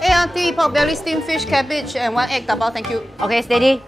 Hey, auntie, pork belly, steamed fish, cabbage, and one egg dabao, thank you. Okay, steady.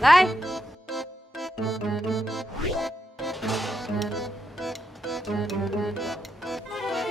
来。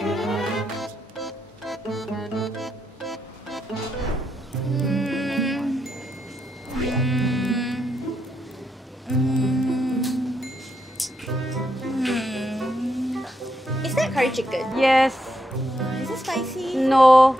Is that curry chicken? Yes. Is it spicy? No.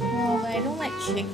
No, but I don't like chicken.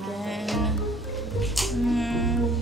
Mm.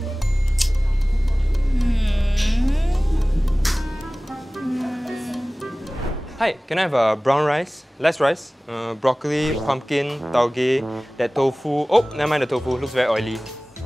Hi, can I have a brown rice? Less rice. Uh, broccoli, pumpkin, tauge, that tofu. Oh, never mind the tofu. Looks very oily.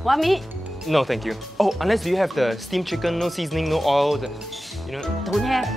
What meat? No, thank you. Oh, unless you have the steamed chicken, no seasoning, no oil. The, you know. Don't have.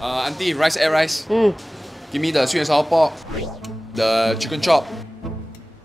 Uh, auntie, rice, air rice. Mm. Give me the sweet and sour pork, the chicken chop,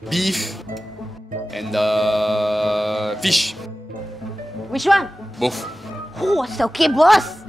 beef, and the fish. Which one? Both. Oh, it's okay, boss.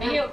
Thank you.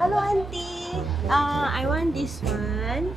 Hello, auntie. Uh, I want this one.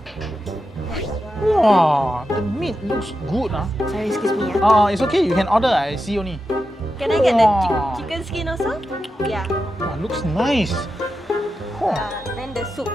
Wow, the meat looks good. Uh. Sorry, excuse me. ah. Uh, it's okay, you can order. I see only. Can I get the Wow. chi- chicken skin also? Yeah. Wow, looks nice. Oh. Uh, then the soup.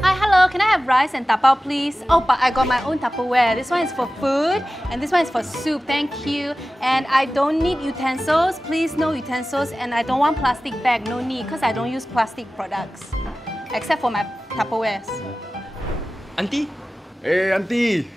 Hi, hello, can I have rice and tapao, please? Oh, but I got my own Tupperware. This one is for food, and this one is for soup, thank you. And I don't need utensils, please no utensils, and I don't want plastic bag, no need, because I don't use plastic products, except for my Tupperwares. Auntie? Hey, auntie.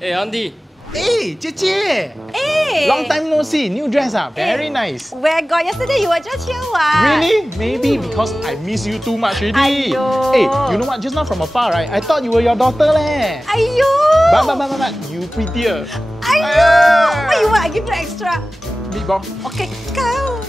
Hey, auntie. Hey, Cici! Hey! Long time no see. New dress ah. Very hey. nice. Where got yesterday you were just here what? Really? Maybe because I miss you too much really. Aiyo. Hey, you know what? Just now from afar, right? I thought you were your daughter leh. Aiyo! But, but, but, but, but you prettier. Aiyo! What you want I give you extra? Meatball. Okay, go.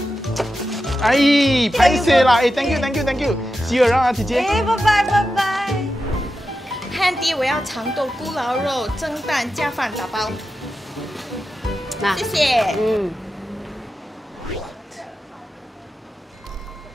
Ay, paise lah. Hey, thank you, thank you, thank you. See you around, ah, Cici. Hey, bye-bye, bye-bye. 看第，我要长豆咕咾肉蒸蛋加饭打包。那谢谢。嗯。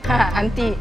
哈，安迪，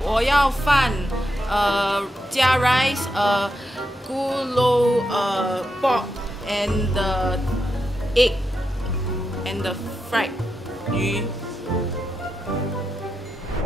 我要饭，呃，加 rice，呃，咕劳，呃，pork and the egg and the fried 鱼。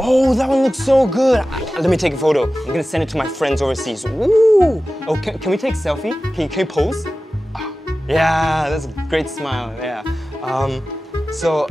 Oh, that one looks so good. I- let me take a photo. I'm gonna send it to my friends overseas. Ooh. Oh, can, can we take a selfie? Can you, can you pose? Ah, Yeah, that's a great smile. Yeah. Um, so,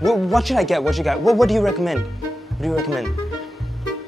wh- what should I get? What should I get? What, what do you recommend? What do you recommend?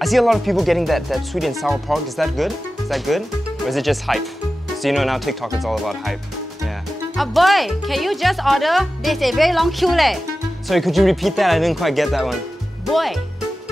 I see a lot of people getting that, that sweet and sour pork. Is that good? Is that good? Or is it just hype? So you know now TikTok is all about hype. Yeah. Uh, boy, can you just order? There's a very long queue leh. Sorry, could you repeat that? I didn't quite get that one. Boy,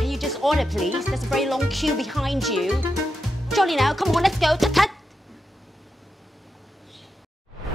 can you just order, please? There's a very long queue behind you. Jolly now, come on, let's go. Tut tut.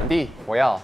弟，我要。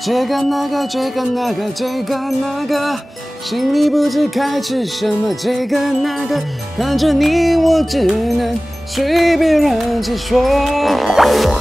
这个那个，这个那个，这个那个，心里不知该吃什么。这个那个，看着你，我只能随便乱着说。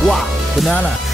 Wow, banana.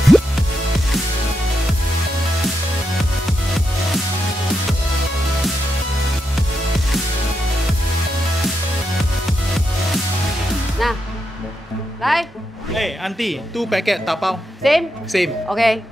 Đây. Hey, auntie, two packet tapao. Same. Same. Okay.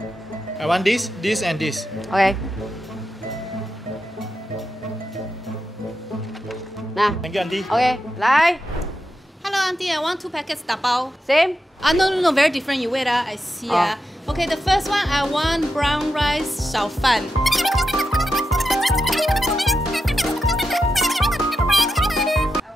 I want this, this, and this. Okay. Nào. Thank you, auntie. Okay. Lại. Hello, auntie, I want two packets tapao. Same. Ah, no, no, no, very different. You wait, ah, I see. Oh. Ah. Okay, the first one, I want brown rice, 小饭.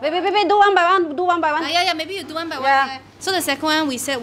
Wait, wait, wait, wait. Do one by one. Do one by one. Ah, yeah, yeah, maybe you do one by one. So the second one, we said.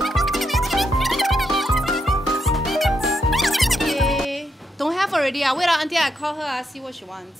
Okay. Don't have already. I Wait, auntie, I call her. See what she wants.